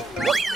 Whoop!